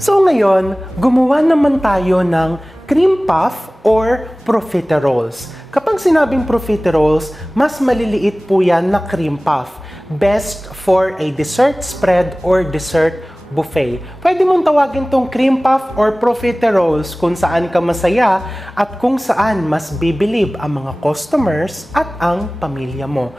So ngayon, gumawa naman tayo ng cream puff or profiteroles. Kapag sinabing profiteroles, mas maliliit po yan na cream puff. Best for a dessert spread or dessert buffet. Pwede mong tawagin tong cream puff or profiteroles kung saan ka masaya at kung saan mas bibilib ang mga customers at ang pamilya mo.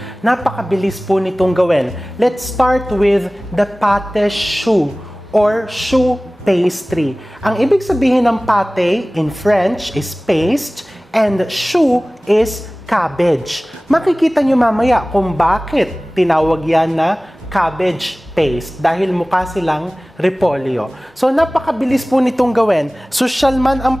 Napakabilis po nitong gawin. Let's start with the pate choux or choux pastry. Ang ibig sabihin ng pate in French is paste and choux is cabbage. Makikita nyo mamaya kung bakit tinawag yan na cabbage paste dahil mukha silang repolyo. So napakabilis po nitong gawin. Social man ang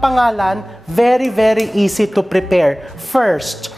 pangalan, very very easy to prepare. First,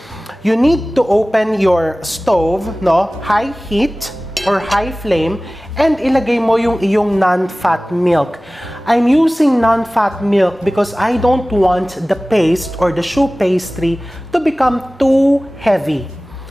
you need to open your stove, no, high heat or high flame and ilagay mo yung iyong non-fat milk. I'm using non-fat milk because I don't want the paste or the choux pastry to become too heavy.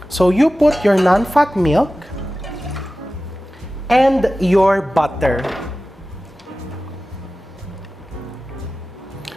So you put your non-fat milk and your butter.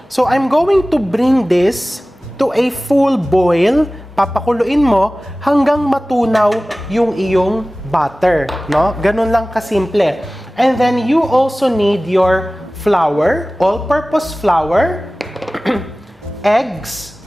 So I'm going to bring this to a full boil. Papakuluin mo hanggang matunaw yung iyong butter, no? Ganun lang kasimple. And then you also need your flour, all-purpose flour, eggs,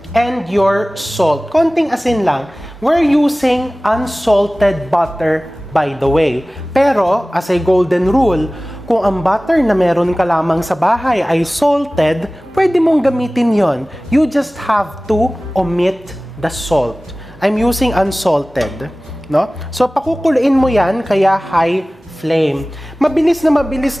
and your salt. Konting asin lang. We're using unsalted butter by the way. Pero, as a golden rule, kung ang butter na meron ka lamang sa bahay ay salted, pwede mong gamitin yon. You just have to omit the salt. I'm using unsalted. No? So, pakukuluin mo yan, kaya high flame. Mabilis na mabilis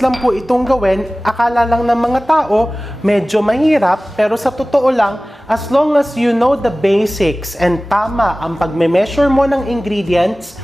lang po itong gawin. Akala lang ng mga tao, medyo mahirap, pero sa totoo lang, as long as you know the basics and tama ang pagme-measure mo ng ingredients,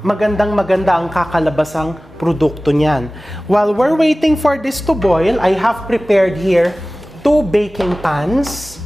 magandang maganda ang kakalabasang produkto niyan. While we're waiting for this to boil, I have prepared here two baking pans.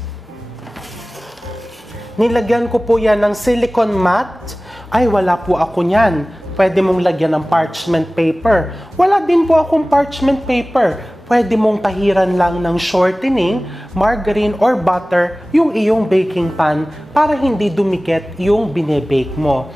Nilagyan ko po yan ng silicone mat. Ay, wala po ako niyan. Pwede mong lagyan ng parchment paper. Wala din po akong parchment paper. Pwede mong pahiran lang ng shortening, margarine, or butter yung iyong baking pan para hindi dumikit yung binebake mo.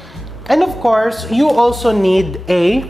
And of course, you also need a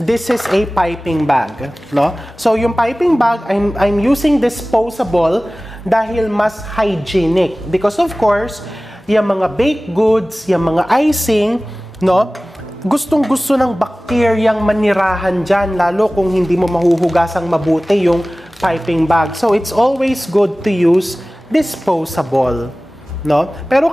this is a piping bag, no? So yung piping bag, I'm I'm using disposable dahil mas hygienic because of course, yung mga baked goods, yung mga icing, no? Gustong-gusto ng bakteryang manirahan dyan, lalo kung hindi mo mahuhugasang mabuti yung piping bag. So it's always good to use disposable, no? Pero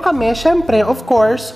kami, syempre, of course,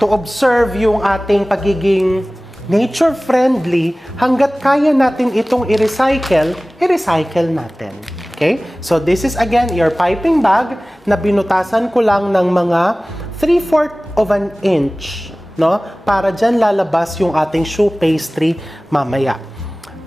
to observe yung ating pagiging nature-friendly, hanggat kaya natin itong i-recycle, i-recycle natin. Okay? So this is again your piping bag na binutasan ko lang ng mga 3-4 of an inch no? Para dyan lalabas yung ating choux pastry mamaya.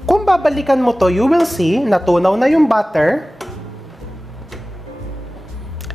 Kung babalikan mo to, you will see natunaw na yung butter.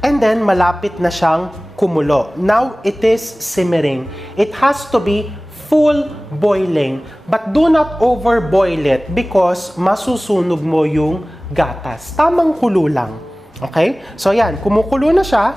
And then malapit na siyang kumulo. Now, it is simmering. It has to be full boiling. But do not overboil it because masusunog mo yung gatas. Tamang kulo lang. Okay? So, yan. Kumukulo na siya.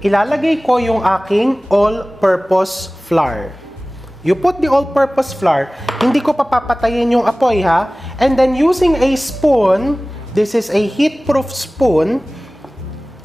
Ilalagay ko yung aking all-purpose flour. You put the all-purpose flour. Hindi ko papapatayin yung apoy, ha? And then, using a spoon, this is a heat-proof spoon,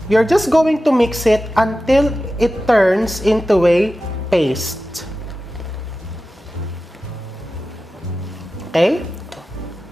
You're just going to mix it until it turns into a paste. Okay?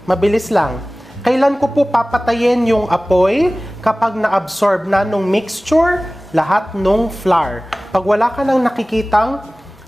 Mabilis lang. Kailan ko po papatayin yung apoy? Kapag na-absorb na nung mixture, lahat nung flour. Pag wala ka nang nakikitang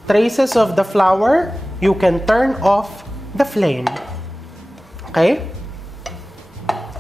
traces of the flour, you can turn off the flame. Okay?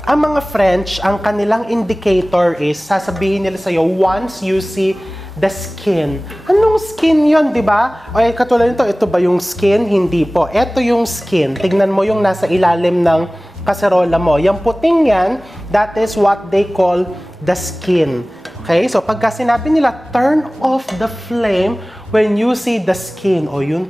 Ang mga French, ang kanilang indicator is, sasabihin nila sa'yo, once you see the skin. Anong skin yon di ba? O katulad nito, ito ba yung skin? Hindi po. Ito yung skin. Tignan mo yung nasa ilalim ng kaserola mo. Yung puting yan, that is what they call the skin. Okay? So, pagka sinabi nila, turn off the flame when you see the skin. O, yun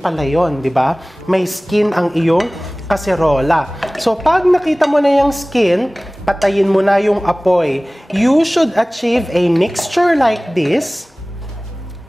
pala yun, di ba? May skin ang iyong kaserola. So, pag nakita mo na yung skin, patayin mo na yung apoy. You should achieve a mixture like this,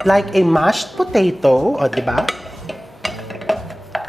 like a mashed potato, o ba?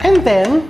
And then,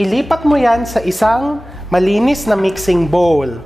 ilipat mo yan sa isang malinis na mixing bowl.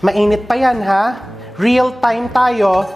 Mainit pa yan ha. Real time tayo.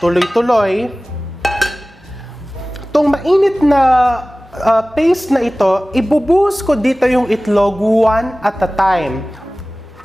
Tuloy-tuloy. Itong mainit na uh, paste na ito, ibubuhos ko dito yung itlog one at a time.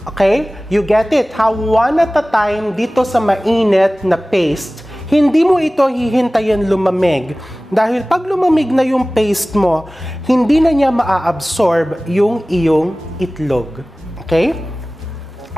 Okay? You get it? How one at a time dito sa mainit na paste. Hindi mo ito hihintayin lumamig. Dahil pag lumamig na yung paste mo, hindi na niya maa-absorb yung iyong itlog. Okay?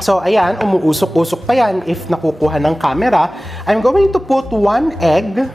So, ayan, umuusok-usok pa yan if nakukuha ng camera. I'm going to put one egg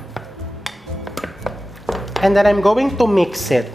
and then I'm going to mix it.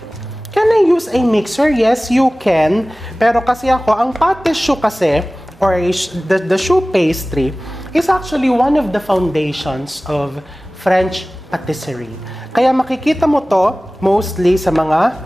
Can I use a mixer? Yes, you can. Pero kasi ako, ang pate choux kasi, or the, the choux pastry, is actually one of the foundations of French patisserie. Kaya makikita mo to mostly sa mga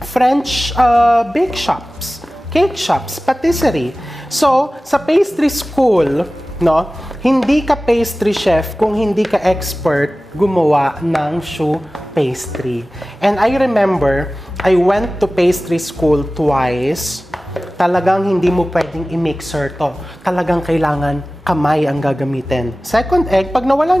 French uh, bake shops, cake shops, patisserie. So, sa pastry school, no, hindi ka pastry chef kung hindi ka expert gumawa ng choux pastry. And I remember, I went to pastry school twice. Talagang hindi mo pwedeng i-mixer to. Talagang kailangan kamay ang gagamitin. Second egg, pag nawala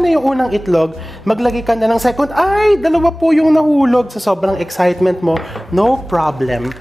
na yung unang itlog, maglagay ka na ng second, ay, dalawa po yung nahulog sa sobrang excitement mo. No problem.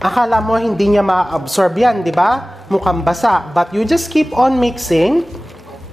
Akala mo hindi niya ma-absorb yan, di ba? Mukhang basa. But you just keep on mixing,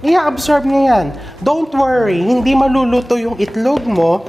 i-absorb niya yan. Don't worry, hindi maluluto yung itlog mo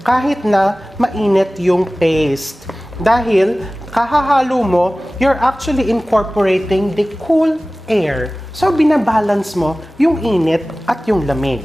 kahit na mainit yung paste. Dahil kahahalo mo, you're actually incorporating the cool air. So, binabalance mo yung init at yung lamig.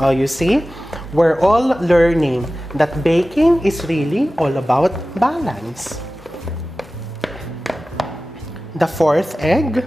Oh, you see? We're all learning that baking is really all about balance. The fourth egg.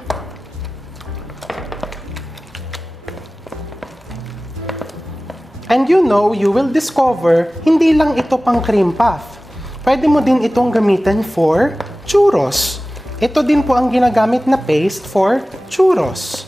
And you know, you will discover, hindi lang ito pang cream puff. Pwede mo din itong gamitin for churros. Ito din po ang ginagamit na paste for churros.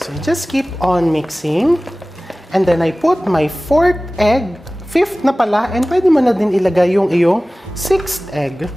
So just keep on mixing. And then I put my fourth egg, fifth na pala, and pwede mo na din ilagay yung iyong sixth egg.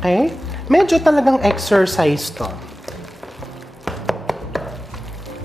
Okay? Medyo talagang exercise to.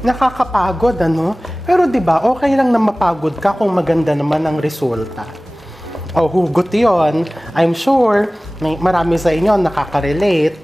Nakakapagod, ano? Pero 'di ba, okay lang na mapagod ka kung maganda naman ang resulta. Oh, hugot 'yon. I'm sure may marami sa inyo nakaka-relate.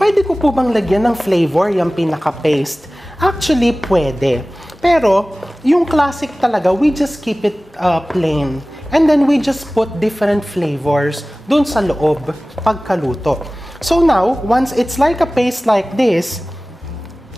Pwede ko po bang lagyan ng flavor yung pinaka-paste? Actually, pwede. Pero, yung classic talaga, we just keep it uh, plain. And then we just put different flavors dun sa loob pagkaluto. So now, once it's like a paste like this,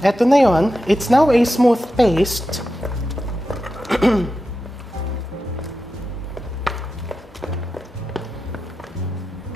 eto na yon, it's now a smooth paste.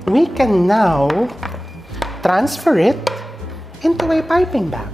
we can now transfer it into a piping bag.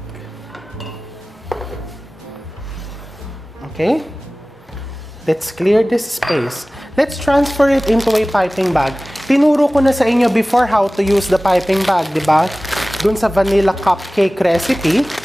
Okay? Let's clear this space. Let's transfer it into a piping bag. Tinuro ko na sa inyo before how to use the piping bag, di ba? Dun sa vanilla cupcake recipe.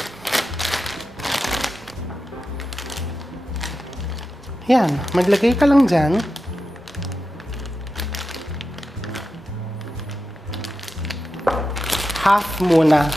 Yan, maglagay ka lang dyan. Half muna.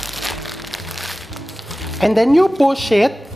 And then you push it,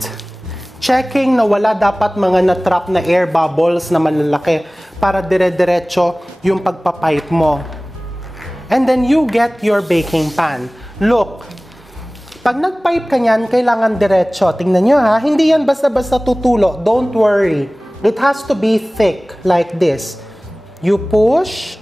checking na wala dapat mga na-trap na air bubbles na malalaki para dire-diretso yung pagpapipe mo. And then you get your baking pan. Look, pag nagpipe ka niyan, kailangan diretso. Tingnan nyo ha, hindi yan basta-basta tutulo. Don't worry. It has to be thick like this. You push,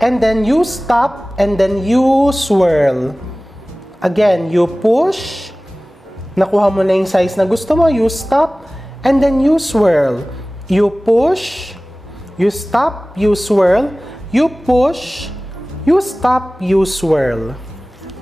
and then you stop, and then you swirl. Again, you push, nakuha mo na yung size na gusto mo, you stop, and then you swirl. You push, you stop, you swirl, you push, you stop, you swirl.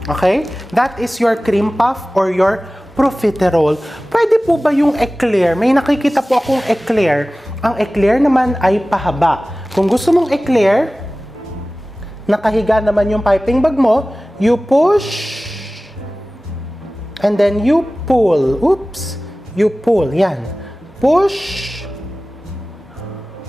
Okay? That is your cream puff or your profiterole. Pwede po ba yung eclair? May nakikita po akong eclair. Ang eclair naman ay pahaba. Kung gusto mong eclair, nakahiga naman yung piping bag mo, you push, and then you pull. Oops! You pull. Yan. Push.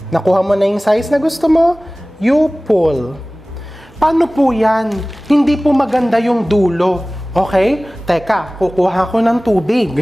Nakuha mo na yung size na gusto mo, you pull. Paano po yan? Hindi po maganda yung dulo. Okay? Teka, kukuha ko ng tubig.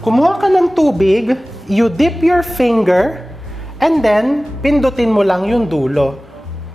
Kumuha ka ng tubig, you dip your finger, and then, pindutin mo lang yung dulo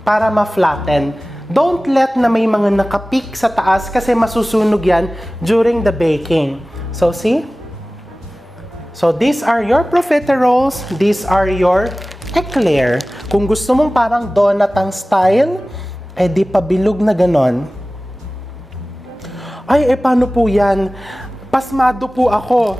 para ma-flatten. Don't let na may mga nakapik sa taas kasi masusunog yan during the baking. So, see? So, these are your profiteroles. These are your eclair. Kung gusto mong parang donut ang style, eh pabilog na ganon. Ay, eh paano po yan? Pasmado po ako.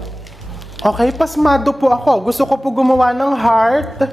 Okay, pasmado po ako. Gusto ko po gumawa ng heart.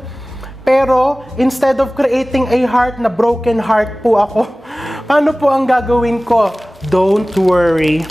Pero, instead of creating a heart na broken heart po ako, paano po ang gagawin ko? Don't worry.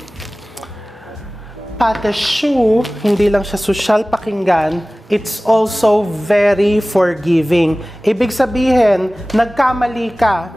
Pate shoe, hindi lang siya social pakinggan, it's also very forgiving. Ibig sabihin, nagkamali ka,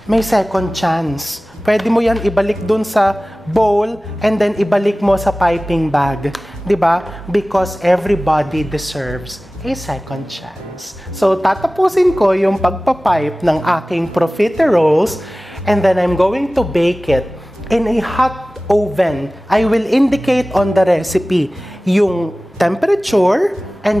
may second chance pwede mo yan ibalik dun sa bowl and then ibalik mo sa piping bag. ba? Because everybody deserves a second chance. So, tatapusin ko yung pagpapipe ng aking profiteroles and then I'm going to bake it in a hot oven. I will indicate on the recipe yung temperature and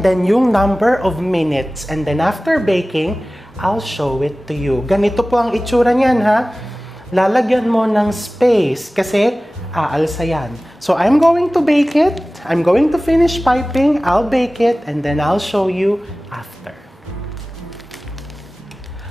then yung number of minutes. And then after baking, I'll show it to you. Ganito po ang itsura niyan ha lalagyan mo ng space kasi aalsa yan. So I'm going to bake it. I'm going to finish piping. I'll bake it and then I'll show you after.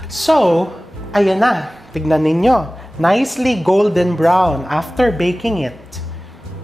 So, ayan na. Tignan ninyo. Nicely golden brown after baking it.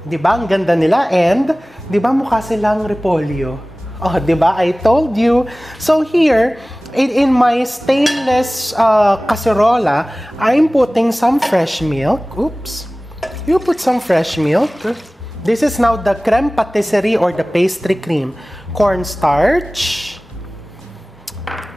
Di ba? Ang ganda nila. And, di ba mukha silang repolyo? Oh, di ba? I told you. So here, in, in my stainless uh, casserola, I'm putting some fresh milk. Oops. You put some fresh milk. This is now the creme patisserie or the pastry cream. Cornstarch,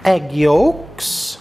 egg yolks,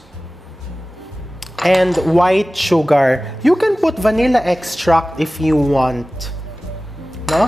and white sugar. You can put vanilla extract if you want. No?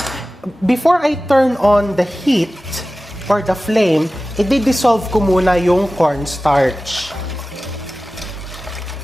Before I turn on the heat or the flame, i-dissolve ko muna yung cornstarch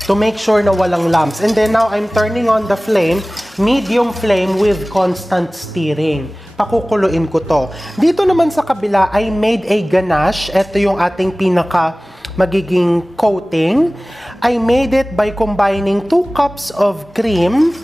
to make sure na walang lumps. And then now I'm turning on the flame, medium flame with constant stirring. Pakukuluin ko to. Dito naman sa kabila, I made a ganache. Ito yung ating pinaka magiging coating. I made it by combining 2 cups of cream,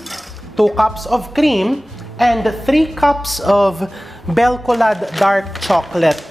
2 cups of cream, and 3 cups of Belcolad dark chocolate.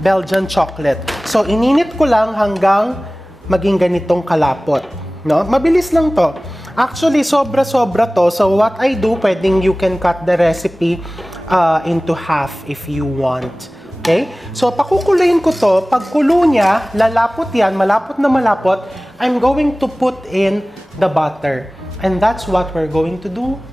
Belgian chocolate. So, ininit ko lang hanggang maging ganitong kalapot. No? Mabilis lang to. Actually, sobra-sobra to. So, what I do, pwedeng you can cut the recipe uh, into half if you want. Okay? So, pakukuluin ko to. Pag kulo niya, lalapot yan, malapot na malapot, I'm going to put in the butter. And that's what we're going to do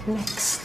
next.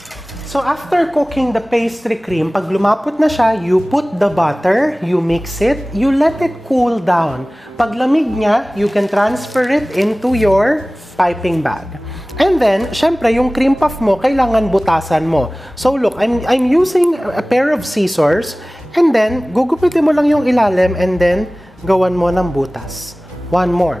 So after cooking the pastry cream, pag lumapot na siya, you put the butter, you mix it, you let it cool down. Pag lamig niya, you can transfer it into your piping bag. And then, syempre, yung cream puff mo, kailangan butasan mo. So look, I'm, I'm using a pair of scissors, and then, gugupitin mo lang yung ilalim, and then, gawan mo ng butas. One more.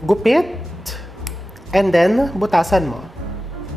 Gupit, and then, butasan mo.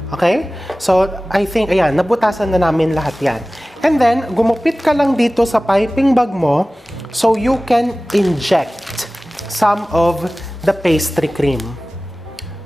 Okay? So, I think, ayan, nabutasan na namin lahat yan. And then, gumupit ka lang dito sa piping bag mo so you can inject some of the pastry cream.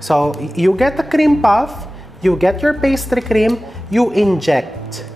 So, you get the cream puff, you get your pastry cream, you inject.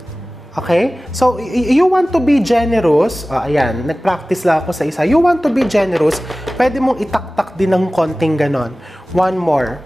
Okay? So, you want to be generous. Oh, ayan, nag-practice lang ako sa isa. You want to be generous, pwede mong itaktak din ng konting ganon. One more.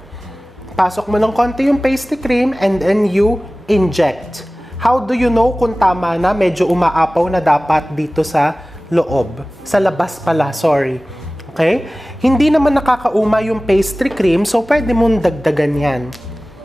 Pasok mo ng konti yung pastry cream and then you inject. How do you know kung tama na? Medyo umaapaw na dapat dito sa loob. Sa labas pala, sorry. Okay? Hindi naman nakakauma yung pastry cream, so pwede mong dagdagan yan.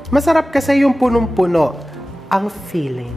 Masarap kasi yung punong-puno ang feeling.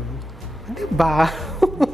Di ba?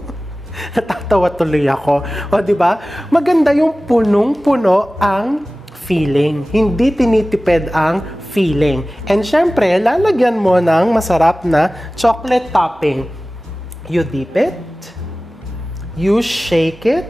Natatawa tuloy ako. O, di ba? Maganda yung punong-puno ang feeling. Hindi tinitipid ang feeling. And syempre, lalagyan mo ng masarap na chocolate topping. You dip it. You shake it.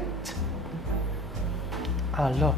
Ah, look.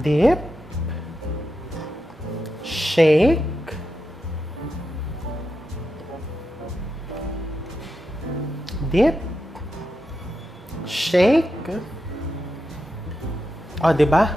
Dip. Shake. Dip. Shake. O, di ba?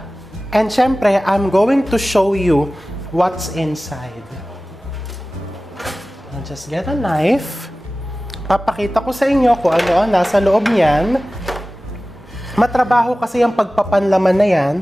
And syempre, I'm going to show you what's inside. I'll just get a knife. Papakita ko sa inyo kung ano ang nasa loob niyan. Matrabaho kasi ang pagpapanlaman na yan.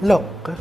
Look.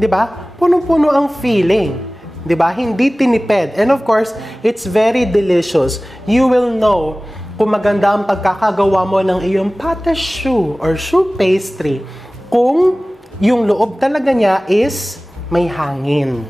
Di ba? Punong-puno ang feeling. Di ba? Hindi tinipid. And of course, it's very delicious. You will know kung maganda ang pagkakagawa mo ng iyong pate choux or choux pastry kung yung loob talaga niya is may hangin.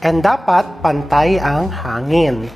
And dapat pantay ang hangin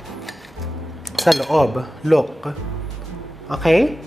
sa loob. Look. Okay?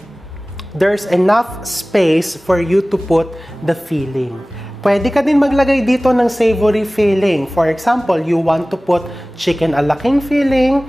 There's enough space for you to put the filling. Pwede ka din maglagay dito ng savory filling. For example, you want to put chicken alaking filling,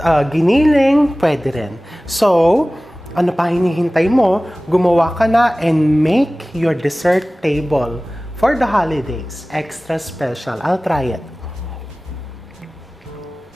uh, giniling, pwede rin. So, ano pa hinihintay mo? Gumawa ka na and make your dessert table for the holidays. Extra special. I'll try it.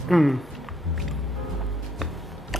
Mm.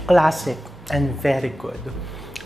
Classic and very good.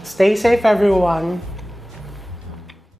Stay safe, everyone.